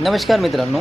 नमस्कार मित्रांनो.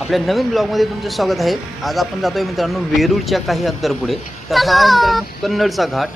आपल्या नवीन ब्लॉगमध्ये तुमचं स्वागत आहे. आज आपण जातोय मित्रांनो वेरूळच्या काही अंतर पुढे. तर हा आहे मित्रांनो कन्नडचा घाट.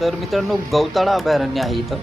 तर मित्रांनो गवताळा अभयारण्य आहे इथं.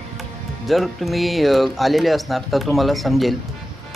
जर तुम्ही आलेले असणार तर तुम्हाला समजेल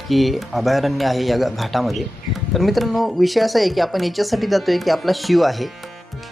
की अभयारण्य आहे या घाटामध्ये. तर मित्रांनो विषय असा आहे की आपण याच्यासाठी जातोय की आपला शिव आहे.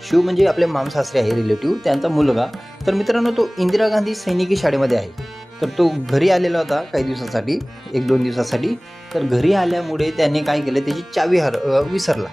शिव म्हणजे आपले मामसासरे आहे रिलेटिव्ह त्यांचा मुलगा. तर मित्रांनो तो इंदिरा गांधी सैनिकी शाळेमध्ये आहे. तर तो घरी आलेला होता काही दिवसासाठी एक दोन दिवसासाठी. तर घरी आल्यामुळे त्याने काय केलं त्याची चावी हर विसरला.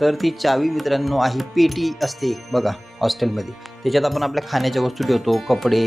तर ती चावी मित्रांनो आहे पेटी असते बघा हॉस्टेलमध्ये. त्याच्यात आपण आपल्या खाण्याच्या वस्तू ठेवतो कपडे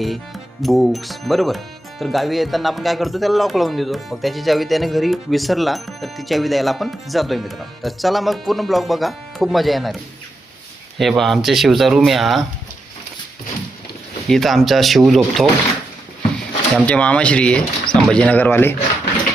बुक्स बरोबर. तर गावी येताना आपण काय करतो त्याला लॉक लावून देतो. मग त्याची चावी त्याने घरी विसरला तर ती चावी द्यायला आपण जातोय मित्रांनो. तर चला मग पूर्ण ब्लॉग बघा खूप मजा येणार आहे. हे बा आमच्या शिवचा रूम आहे हा. इथं आमचा शिव झोपतो. आमचे मामाश्री आहे संभाजीनगरवाले.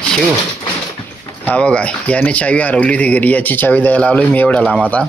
शिव हा बघा याने चावी हरवली होती घरी याची चावी द्यायला आलोय मी एवढ्या लांब आता.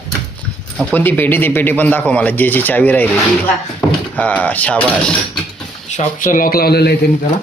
कोणती पेटी ती पेटी पण दाखव मला ज्याची चावी राहिलेली हा. शाबाश शॉपचं लॉक लावलेलं आहे त्यांनी त्याला.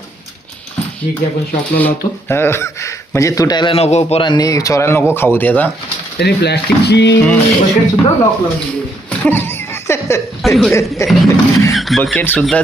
ठीक आहे आपण शॉपला लावतो. म्हणजे तुटायला नको पोरांनी चोरायला नको खाऊ त्याचा. त्यांनी प्लॅस्टिकची बकेट सुद्धा लॉक लावलेली बकेट सुद्धा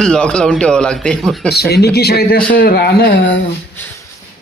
लॉक लावून ठेवावं लागते. सैनिकी शाळेत असं राहणं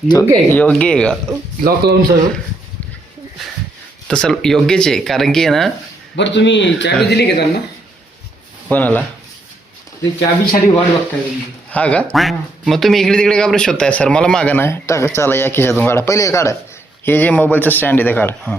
योग्य आहे योग्य आहे का? लॉक लावून सर. तसं योग्यच आहे कारण की आहे ना बरं तुम्ही चाबी दिली का त्यांना? कोणाला? ते चाबीसाठी वाट बघताय तुम्ही. हा का? हा. मग तुम्ही इकडे तिकडे का बरं शोधताय सर? मला मागा नाही. टाका चला या खिशातून काढा. पहिले हे काढा. हे जे मोबाईलचं स्टँड आहे ते काढा. हां.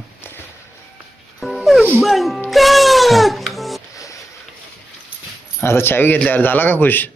आता चावी घेतल्यावर झाला का खुश?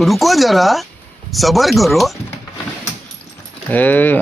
रुको जरा. सबर करो. अ,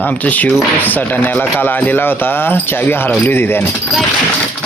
आमचा शिव सटाण्याला काल आलेला होता. चावी हरवली होती त्याने.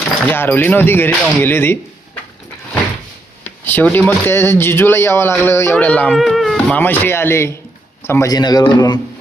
म्हणजे हरवली नव्हती घरी जाऊन गेली होती. शेवटी मग त्या जिजूला यावं लागलं एवढ्या लांब. मामाश्री आले संभाजीनगरवरून.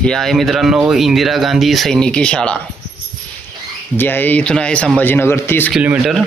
ही आहे मित्रांनो इंदिरा गांधी सैनिकी शाळा जी आहे इथून आहे संभाजीनगर तीस किलोमीटर.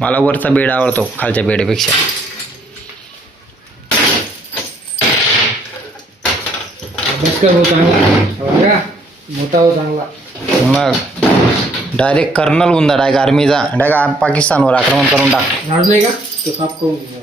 मला वरचा बेड आवडतो खालच्या बेडपेक्षा. हो? मोठा हो चांगला. मग. डायरेक्ट कर्नल होऊन जा डायरेक्ट आर्मीचा डायरेक्ट पाकिस्तानवर आक्रमण करून टाक. झाडलंय का? तो साफ करून घे.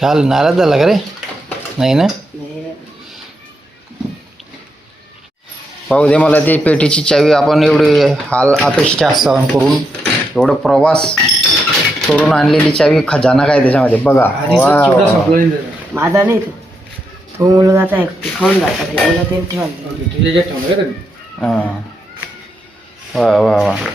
काल नाराज झाला का रे? नाही ना? पाहू दे मला ती पेटीची चावी आपण एवढे हाल अपेक्षा सहन करून एवढं प्रवास करून आणलेली चावी खजाना काय त्याच्यामध्ये? बघा. आधीच वा, चिवडा वा. संपला नाही त्याचा. माझा नाही तो. तो मुलगा खाऊन जातात ते मुलं ते ठेवायला तुझ्या ज्यात ठेवलं का त्यांनी? हां. वा वा वा.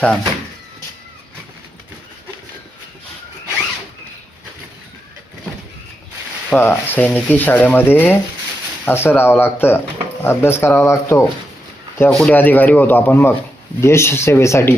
छान. पहा सैनिकी शाळेमध्ये असं राहावं लागतं. अभ्यास करावा लागतो. तेव्हा कुठे अधिकारी होतो आपण मग? देश सेवेसाठी.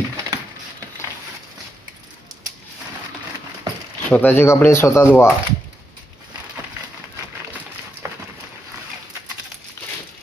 स्वतःचे कपडे स्वतः धुवा.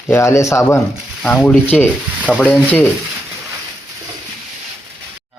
हे आले साबण आंघोळीचे कपड्यांचे.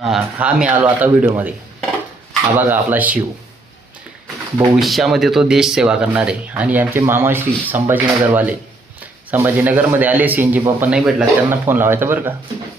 हां हा मी आलो आता व्हिडिओमध्ये. हा बघा आपला शिव. भविष्यामध्ये तो देश सेवा करणार आहे आणि आमचे मामाश्री संभाजीनगरवाले. संभाजीनगरमध्ये आले सी एन जी पंप नाही भेटला त्यांना फोन लावायचा बरं का?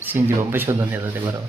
सी एन जी पंप शोधून देतात ते बरोबर.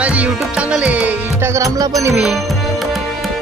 माझी युट्यूब चॅनल आहे. इंस्टाग्रामला पण आहे मी.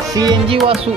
सी एन जी वासू.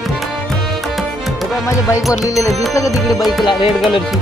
माझ्या बाईकवर लिहिलेलं आहे. दिसलं का तिकडे बाईकला रेड कलरची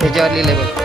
त्याच्यावर लिहिलं बघ.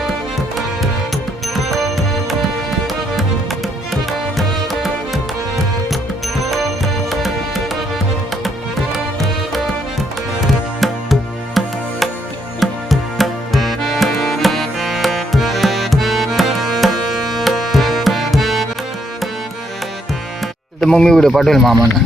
मग मी व्हिडिओ पाठवेल मामांना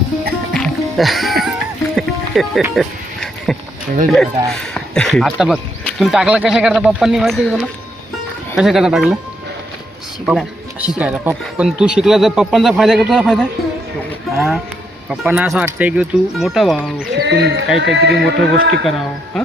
आता बघ तुला टाकलं कशा करता पप्पांनी माहिती तुला? कशा करता टाकलं? शिकला. शिकायला. पप्प पण तू शिकला तर पप्पांचा फायदा का तुझा फायदा हा. पप्पांना असं वाटतंय की तू मोठा व्हावं शिकून काही काहीतरी मोठ्या गोष्टी करावं. हां?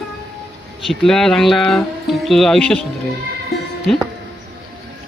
शिकला चांगला तर तुझं आयुष्य सुधरेल. हं?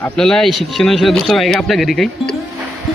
आपल्याला शिक्षणाशिवाय दुसरं आहे का आपल्या घरी काही?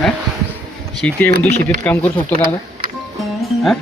हां? शेती आहे पण तू शेतीत काम करू शकतो का आता? हां?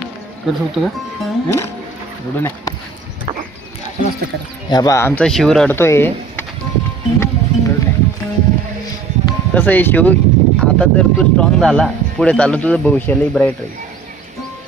करू शकतो का? हं? एवढं नाही. असं नसतं करा. ह्या बा आमचा शिव रडतोय. कसं आहे शिव आता जर तू स्ट्रॉंग झाला पुढे चालून तुझं भविष्यालाही ब्राईट राहील.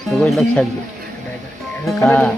ही गोष्ट लक्षात घे. हा.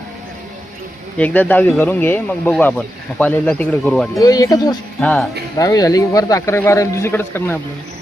एकदा दहावी करून घे मग बघू आपण. मग कॉलेजला तिकडे करू वाटलं एकच वर्ष. हा. दहावी झाली की परत अकरावी बारावी दुसरीकडेच करणार आपल्याला.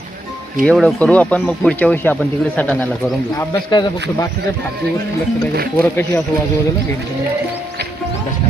एवढं करू आपण मग पुढच्या वर्षी आपण तिकडे सटाण्याला करून घेऊ. अभ्यास करायचा फक्त बाकीच्या फालतू गोष्टी लक्ष द्यायचं पोरं कशी असो आजूबाजूला करायचा.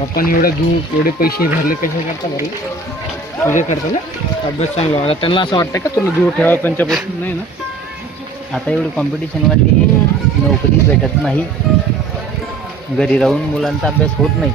पप्पांनी एवढा दूर एवढे पैसे भरले कसे करता भरले? तुझे करता ना? अभ्यास चांगला व्हायला त्यांना असं वाटतं का तुला दूर ठेवा त्यांच्यापासून नाही ना? आता एवढी कॉम्पिटिशन वाढली नोकरी भेटत नाही. घरी राहून मुलांचा अभ्यास होत नाही.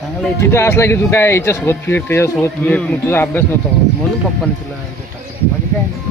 चांगलं आहे. तिथं असला की तू काय याच्यासोबत फिर त्याच्यासोबत फिर मग तुझा अभ्यास नव्हता होत. म्हणून पप्पाने तुला हे टाकलं. बाकी काय नाही.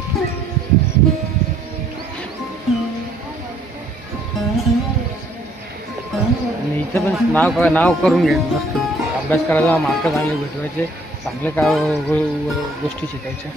आणि इथं पण नाव क- नाव करून घे. मस्त. अभ्यास करायचा मार्क चांगले भेटवायचे. चांगले का गो- गो- गोष्टी शिकायच्या.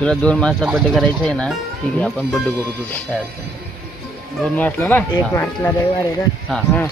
तुला दोन मार्चला बड्डे करायचा आहे ना ठीक आहे आपण बड्डे करू तुझा. काय अडचण नाही. दोन मार्चला ना एक. मार्चला रविवार आहे ना हा हा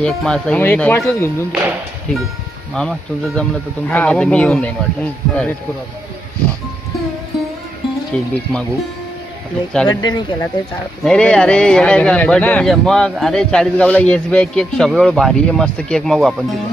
एक मार्चला मग येऊन एक जाईल. मार्चलाच घेऊन जाऊन तुला ठीक आहे मामा तुमचं जमलं तर तुमचं हा, मी. येऊन जाईन वाटलं हम्म, काय वेट अडचण करू आपण नाही. केक बिक मागू चालेल. नाही केला ते चालतं नाही रे अरे येडा का बर्थडे. म्हणजे मग अरे चाळीस गावला S B I cake shop एवढं भारी आहे मस्त केक मागू आपण तिथून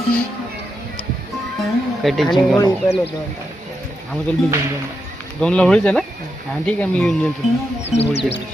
काही टेन्शन आणि घेऊ होळी नको पण आहे दोन तारखेला. मग तुला मी घेऊन दोनला होळीच आहे ना हा ठीक आहे मी येऊन जाईन तुला तुझी होळी दिवशी.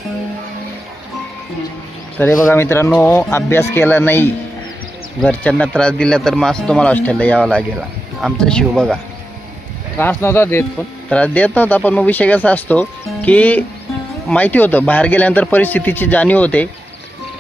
तर हे बघा मित्रांनो अभ्यास केला नाही. घरच्यांना त्रास दिला तर मग असं तुम्हाला हॉस्टेलला यावं लागेल. आमचा शिव बघा. त्रास नव्हता देत पण. त्रास देत नव्हता पण मग विषय कसा असतो की माहिती होतं बाहेर गेल्यानंतर परिस्थितीची जाणीव होते.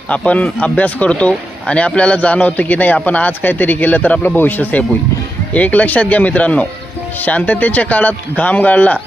आपण अभ्यास करतो आणि आपल्याला जाणवतं की नाही आपण आज काहीतरी केलं तर आपलं भविष्य सेफ होईल. एक लक्षात घ्या मित्रांनो शांततेच्या काळात घाम गाळला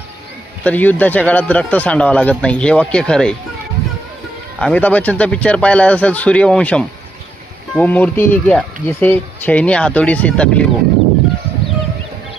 तर युद्धाच्या काळात रक्त सांडावं लागत नाही. हे वाक्य खरं आहे. अमिताभ बच्चनचा पिक्चर पाहिला असेल सूर्यवंशम. वो मूर्ती ही क्या जिसे छैनी हातोडी से तकलीफ हो.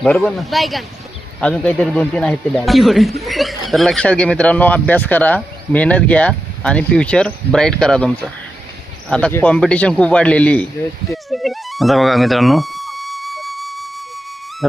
बरोबर ना? अजून काहीतरी दोन तीन आहेत ते तर लक्षात घ्या मित्रांनो अभ्यास करा मेहनत घ्या आणि फ्युचर ब्राईट करा तुमचं. आता कॉम्पिटिशन खूप वाढलेली. आहे. आता बघा मित्रांनो.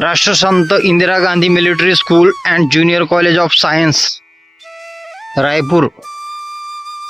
राष्ट्रसंत Indira Gandhi military school and junior college of science Raipur.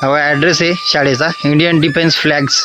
हवा ॲड्रेस आहे शाळेचा. इंडियन डिफेन्स फ्लॅग्स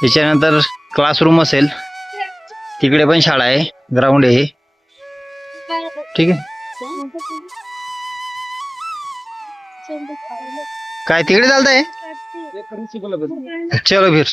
त्याच्यानंतर क्लासरूम असेल. तिकडे पण शाळा आहे. ग्राउंड आहे. ठीक आहे. काय तिकडे चालतंय? चलो फिर.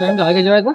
टाइम झाला का जेवायचा?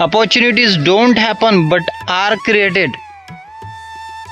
Opportunities don't happen but are created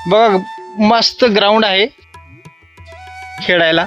बघा मस्त ग्राउंड आहे. खेळायला.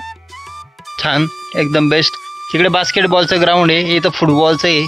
छान एकदम बेस्ट तिकडे बास्केटबॉलचं ग्राउंड आहे इथं फुटबॉलचं आहे.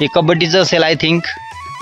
ते कबड्डीचं असेल आय थिंक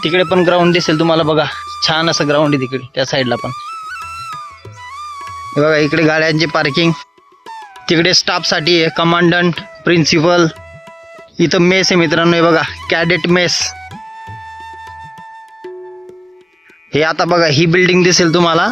तिकडे पण ग्राउंड दिसेल तुम्हाला बघा. छान असं ग्राउंड आहे तिकडे त्या साईडला पण. बघा इकडे गाड्यांची पार्किंग तिकडे स्टाफसाठी आहे कमांडंट प्रिन्सिपल इथं मेस आहे मित्रांनो हे बघा कॅडेट मेस. हे आता बघा ही बिल्डिंग दिसेल तुम्हाला.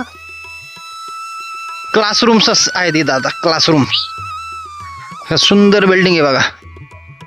क्लासरूम्सच आहेत इथं आता क्लासरूम्स सुंदर बिल्डिंग आहे बघा.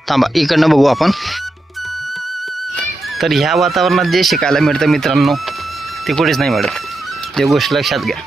थांबा इकडनं बघू आपण. तर ह्या वातावरणात जे शिकायला मिळतं मित्रांनो ते कुठेच नाही मिळत. ते गोष्ट लक्षात घ्या.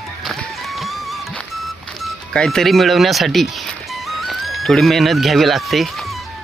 काहीतरी मिळवण्यासाठी थोडी मेहनत घ्यावी लागते.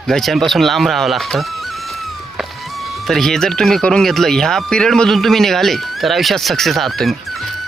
घरच्यांपासून लांब राहावं लागतं. तर हे जर तुम्ही करून घेतलं ह्या पिरियडमधून तुम्ही निघाले तर आयुष्यात सक्सेस आहात तुम्ही.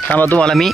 थांबा तुम्हाला मी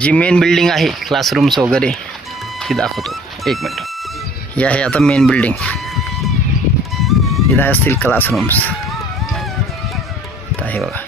जी मेन बिल्डिंग आहे क्लासरूम्स वगैरे ती दाखवतो. एक मिनट. ही आहे आता मेन बिल्डिंग इथं असतील क्लासरूम्स आहे बघा.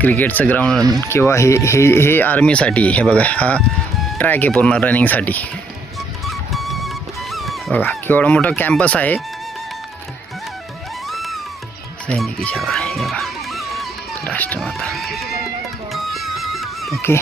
क्रिकेटचं ग्राउंड किंवा हे हे हे आर्मीसाठी हे बघा हा ट्रॅक आहे पूर्ण रनिंगसाठी बघा, केवढा कॅम्पस आहे. सैनिकी शाळा हे बघा. ओके.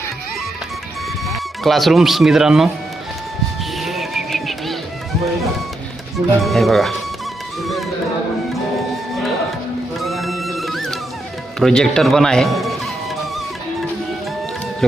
क्लासरूम्स हे बघा. प्रोजेक्टर आहे.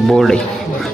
बोर्ड आहे.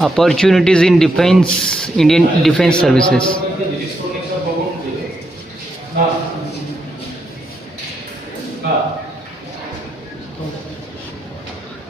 Opportunities in defence Indian defence services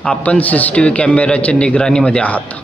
आपण सी सी टी व्ही कॅमेऱ्याच्या निगराणीमध्ये आहात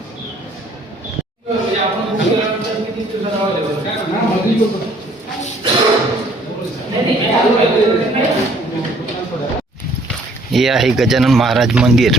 हे आहे गजानन महाराज मंदिर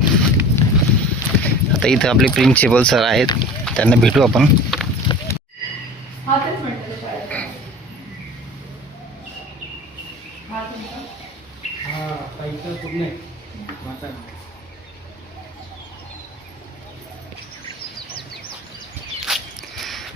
आता इथं आपले प्रिन्सिपल सर आहेत. त्यांना भेटू आपण.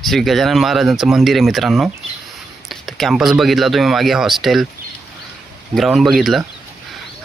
श्री गजानन महाराजांचं मंदिर आहे मित्रांनो. तर कॅम्पस बघितला तुम्ही मागे हॉस्टेल ग्राउंड बघितलं.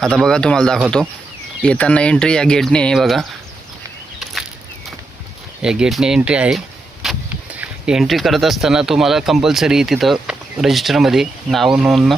आता बघा तुम्हाला दाखवतो. येताना एंट्री या गेटने आहे बघा. या गेटने एंट्री आहे. एंट्री करत असताना तुम्हाला कंपल्सरी तिथं रजिस्टरमध्ये नाव नोंदणं.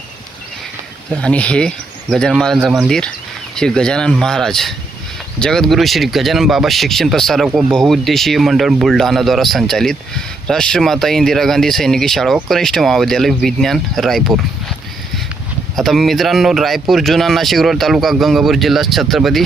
आणि हे गजानन महाराजांचं मंदिर श्री गजानन महाराज. जगद्गुरू श्री गजानन बाबा शिक्षण प्रसारक व बहुउद्देशीय मंडळ बुलढाणाद्वारा संचालित राष्ट्रमाता इंदिरा गांधी सैनिकी शाळा व कनिष्ठ महाविद्यालय विज्ञान रायपूर. आता मित्रांनो रायपूर जुना नाशिक रोड तालुका गंगापूर जिल्हा छत्रपती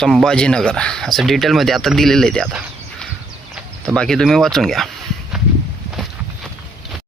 संभाजीनगर. असं डिटेलमध्ये आता दिलेलं आहे ते आता. तर बाकी तुम्ही वाचून घ्या.